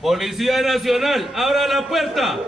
Policía Nacional, abra la puerta.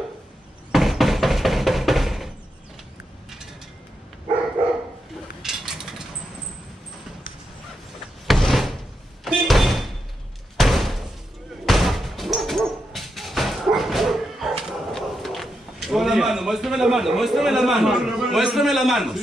Con la mano, muéstrame la mano, muéstrame la mano, muéstrame las manos.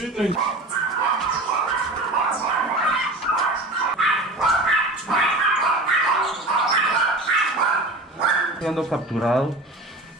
siendo capturado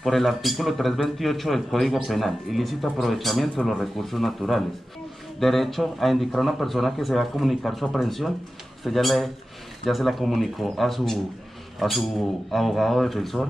por el artículo 328 del Código Penal, ilícito aprovechamiento de los recursos naturales. Derecho a indicar a una persona que se va a comunicar su aprehensión, usted ya, le, ya se la comunicó a su, a su abogado defensor.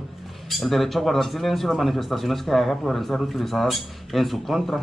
El derecho a guardar silencio, las manifestaciones que haga podrán ser utilizadas en su contra.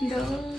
Dos.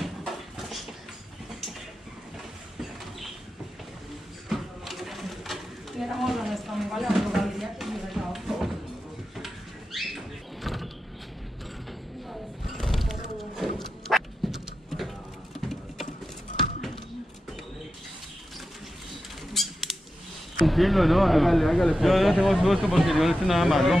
Tranquilo, no, hágale, hágale. Yo no tengo susto porque yo no hecho nada malo.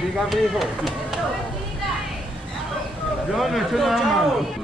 Yo no he hecho nada malo.